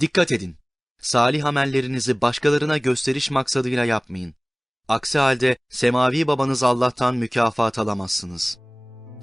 Dikkat edin. Salih amellerinizi başkalarına gösteriş maksadıyla yapmayın. Aksi halde semavi babanız Allah'tan mükafat alamazsınız.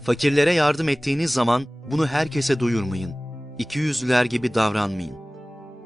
Fakirlere yardım ettiğiniz zaman bunu herkese duyurmayın. İkiyüzlüler gibi davranmayın.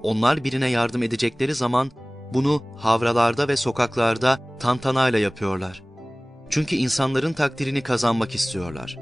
Onlar birine yardım edecekleri zaman bunu havralarda ve sokaklarda tantanayla yapıyorlar. Çünkü insanların takdirini kazanmak istiyorlar.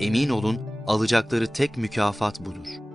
Emin olun alacakları tek mükafat budur.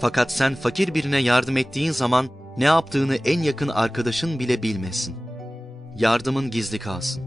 Fakat sen fakir birine yardım ettiğin zaman ne yaptığını en yakın arkadaşın bile bilmesin. Yardımın gizli kalsın.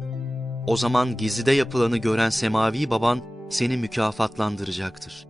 O zaman gizlide yapılanı gören semavi baban seni mükafatlandıracaktır.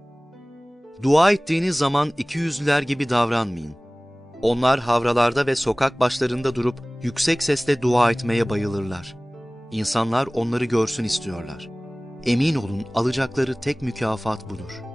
Dua ettiğiniz zaman iki yüzlüler gibi davranmayın. Onlar havralarda ve sokak başlarında durup yüksek sesle dua etmeye bayılırlar. İnsanlar onları görsün istiyorlar. Emin olun alacakları tek mükafat budur.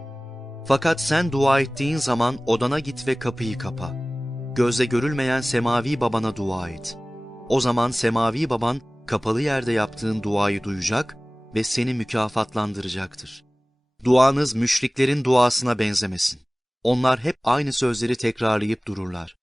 Fakat sen dua ettiğin zaman odana git ve kapıyı kapa. Gözle görülmeyen semavi babana dua et. O zaman semavi baban kapalı yerde yaptığın duayı duyacak ve seni mükafatlandıracaktır. Duanız müşriklerin duasına benzemesin. Onlar hep aynı sözleri tekrarlayıp dururlar.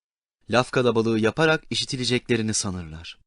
Laf kalabalığı yaparak işitileceklerini sanırlar.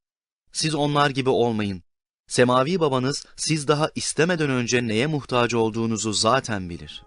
Siz onlar gibi olmayın. Semavi babanız siz daha istemeden önce neye muhtaç olduğunuzu zaten bilir.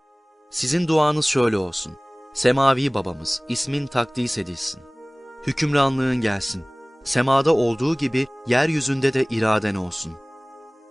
Sizin duanız şöyle olsun. Semavi babamız, ismin takdis edilsin. Hükümranlığın gelsin. Semada olduğu gibi yeryüzünde de iraden olsun.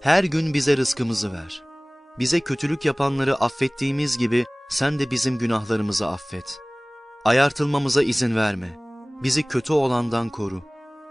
Her gün bize rızkımızı ver. Bize kötülük yapanları affettiğimiz gibi sen de bizim günahlarımızı affet. Ayartılmamıza izin verme. Bizi kötü olandan koru.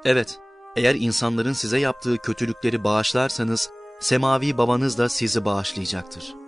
Evet, eğer insanların size yaptığı kötülükleri bağışlarsanız, semavi babanız da sizi bağışlayacaktır.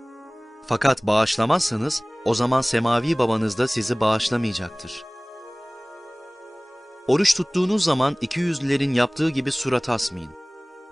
Fakat bağışlamazsanız, o zaman semavi babanız da sizi bağışlamayacaktır. Oruç tuttuğunuz zaman iki yüzlülerin yaptığı gibi surat asmayın.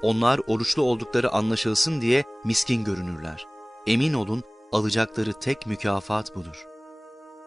Onlar oruçlu oldukları anlaşılsın diye miskin görünürler. Emin olun alacakları tek mükafat budur.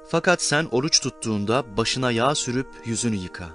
Fakat sen oruç tuttuğunda başına yağ sürüp yüzünü yıka.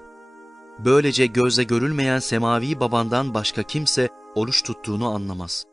Böylece gözle görülmeyen semavi babandan başka kimse oruç tuttuğunu anlamaz.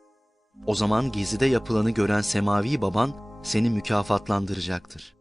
O zaman gizlide yapılanı gören semavi baban seni mükafatlandıracaktır.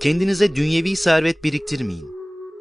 Kendinize dünyevi servet biriktirmeyin.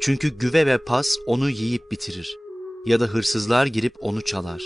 Çünkü güve ve pas onu yiyip bitirir. Ya da hırsızlar girip onu çalar.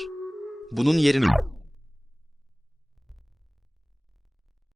Bunun yerine